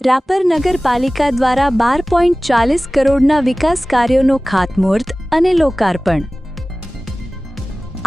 રાપર નગરપાલિકા દ્વારા બાર પોઈન્ટ ચાલીસ કરોડના વિકાસ કાર્યોનો ખાતમુહૂર્ત અને લોકાર્પણ.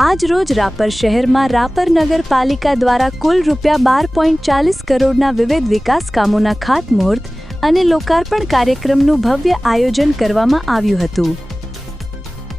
આજ રોજ રાપર શહેરમાં રાપર નગરપાલિકા દ્વારા કુલ રૂપિયા બાર પોઈન્ટ ચાલીસ કરોડના વિવિધ વિકાસ કામોના ખાતમુહૂર્ત અને લોકાર્પણ કાર્યક્રમનું ભવ્ય આયોજન કરવામાં આવ્યું હતું.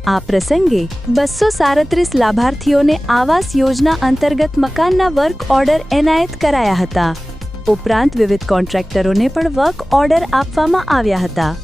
આ પ્રસંગે બસો સાડત્રીસ લાભાર્થીઓને આવાસ યોજના અંતર્ગત મકાનના વર્ક ઓર્ડર એનાયત કરાયા હતા. ઉપરાંત વિવિધ કોન્ટ્રાક્ટરોને પણ વર્ક ઓર્ડર આપવામાં આવ્યા હતા.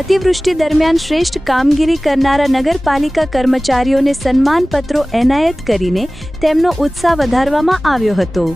અતિવૃષ્ટિ દરમિયાન શ્રેષ્ઠ કામગીરી કરનારા નગરપાલિકા કર્મચારીઓને સન્માનપત્રો એનાયત કરીને તેમનો ઉત્સાહ વધારવામાં આવ્યો હતો.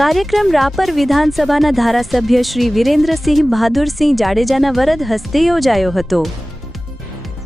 કાર્યક્રમ રાપર વિધાનસભાના ધારાસભ્ય શ્રી વિરેન્દ્રસિંહ બહાદુરસિંહ જાડેજાના વરદ હસ્તે યોજાયો હતો.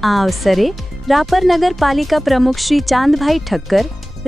આ અવસરે રાપર નગરપાલિકા પ્રમુખ શ્રી ચાંદભાઈ ઠક્કર,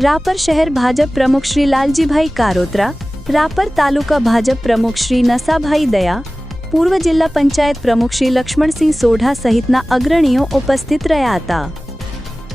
રાપર શહેર ભાજપ પ્રમુખ શ્રી લાલજીભાઈ કારોત્રા રાપર તાલુકા ભાજપ પ્રમુખ શ્રી નસાભાઈ દયા, પૂર્વ જિલ્લા પંચાયત પ્રમુખ શ્રી લક્ષ્મણસિંહ સોઢા સહિતના અગ્રણીઓ ઉપસ્થિત રહ્યા હતા.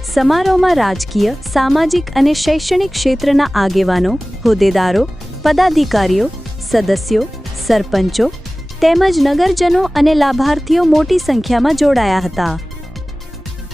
સમારોહમાં રાજકીય, સામાજિક અને શૈક્ષણિક ક્ષેત્રના આગેવાનો, હોદ્દેદારો, પદાધિકારીઓ, સદસ્યો, સરપંચો, તેમજ નગરજનો અને લાભાર્થીઓ મોટી સંખ્યામાં જોડાયા હતા.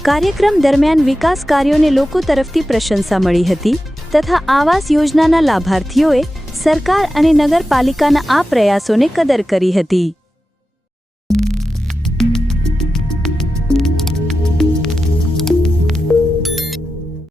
કાર્યક્રમ દરમિયાન વિકાસ કાર્યોને લોકો તરફથી પ્રશંસા મળી હતી તથા આવાસ યોજનાના લાભાર્થીઓએ સરકાર અને નગરપાલિકાના આ પ્રયાસોને કદર કરી હતી.